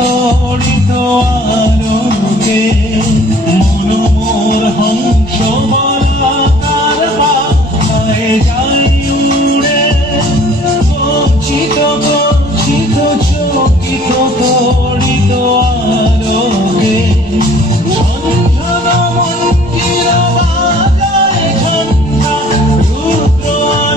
তড়িত আলোকে।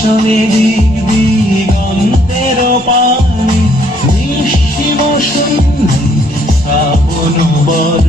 চলে দিক দিগন্তের পানে নিঃসীম সন্ধি শ্রাবণ বর্ষণ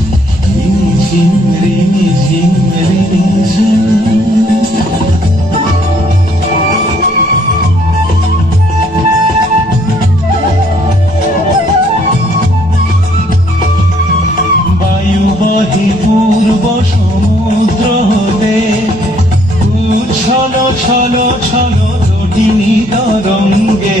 ছল ছল তটিনী তরঙ্গে,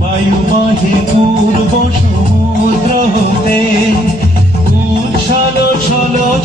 বায়ু পূর্ব সমুদ্র হতে। ছল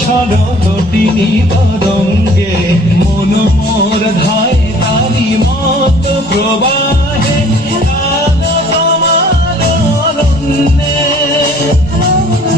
ছল তটিনী তরঙ্গে, মন মোর ধায় তারি মত প্রবাহে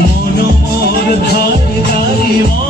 মনোমর ধারে ধারে মত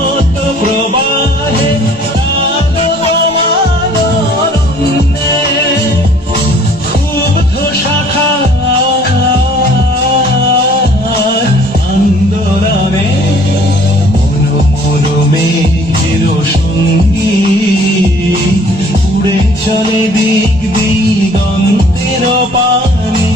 চলে দিক দিগন্তের পানে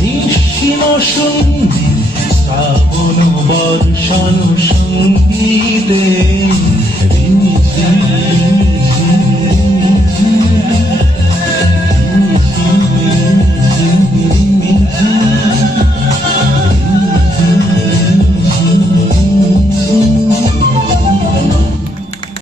নিঃসীম সঙ্গী শ্রাবণ বর্ষণ সঙ্গীতে।